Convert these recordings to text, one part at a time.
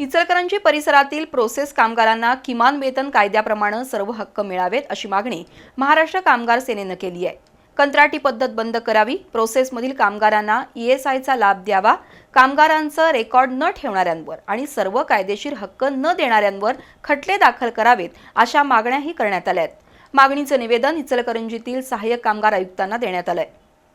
इचलकरंजी परिसरातील प्रोसेस कामगारांना किमान वेतन कायद्याप्रमाणे सर्व हक्क मिळावेत अशी मागणी महाराष्ट्र कामगार सेनेनं केली आहे. कंत्राटी पद्धत बंद करावी प्रोसेसमधील कामगारांना ईएसआयचा लाभ द्यावा कामगारांचं रेकॉर्ड न ठेवणाऱ्यांवर आणि सर्व कायदेशीर हक्क न देणाऱ्यांवर खटले दाखल करावेत अशा मागण्याही करण्यात आल्या आहेत. मागणीचं निवेदन इचलकरंजीतील सहाय्यक कामगार आयुक्तांना देण्यात आलं आहे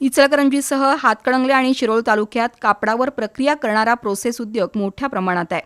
इचलकरंजीसह हातकणंगले आणि शिरोळ तालुक्यात कापडावर प्रक्रिया करणारा प्रोसेस उद्योग मोठ्या प्रमाणात आहे.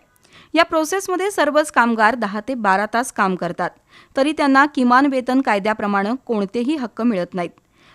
या प्रोसेसमध्ये सर्वच कामगार दहा ते बारा तास काम करतात. तरी त्यांना किमान वेतन कायद्याप्रमाणे कोणतेही हक्क मिळत नाहीत.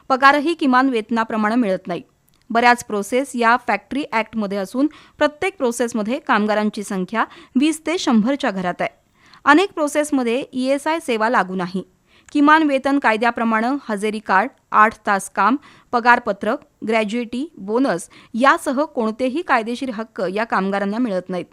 पगारही किमान वेतनाप्रमाणे मिळत नाही. बऱ्याच प्रोसेस या फॅक्टरी ॲक्टमध्ये असून प्रत्येक प्रोसेसमध्ये कामगारांची संख्या वीस ते शंभरच्या घरात आहे. अनेक प्रोसेसमध्ये ई एस आय सेवा लागू नाही. किमान वेतन कायद्याप्रमाणे हजेरी कार्ड आठ तास काम पगारपत्रक ग्रॅज्युएटी बोनस यासह कोणतेही कायदेशीर हक्क या कामगारांना मिळत नाहीत.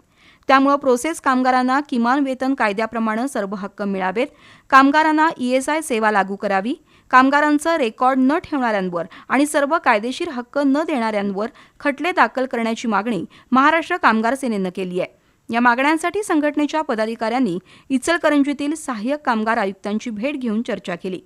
त्यामुळं प्रोसेस कामगारांना किमान वेतन कायद्याप्रमाणे सर्व हक्क मिळावेत. कामगारांना ईएसआय सेवा लागू करावी. कामगारांचं रेकॉर्ड न ठेवणाऱ्यांवर आणि सर्व कायदेशीर हक्क न देणाऱ्यांवर खटले दाखल करण्याची मागणी महाराष्ट्र कामगार सेनेनं केली आहे. या मागण्यांसाठी संघटनेच्या पदाधिकाऱ्यांनी इचलकरंजीतील सहाय्यक कामगार आयुक्तांची भेट घेऊन चर्चा केली.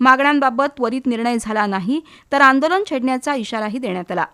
मागण्यांबाबत त्वरित निर्णय झाला नाही तर आंदोलन छेडण्याचा इशाराही देण्यात आला.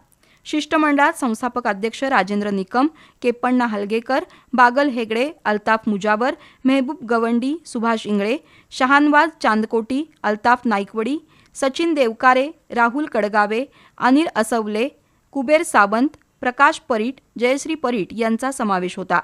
शिष्टमंडळात संस्थापक अध्यक्ष राजेंद्र निकम केपण्णा हलगेकर बागल हेगडे अल्ताफ मुजावर मेहबूब गवंडी सुभाष इंगळे शहानवाज चांदकोटी अल्ताफ नाईकवडी सचिन देवकारे राहुल कडगावे अनिल असवले कुबेर सावंत प्रकाश परीट जयश्री परीट यांचा समावेश होता.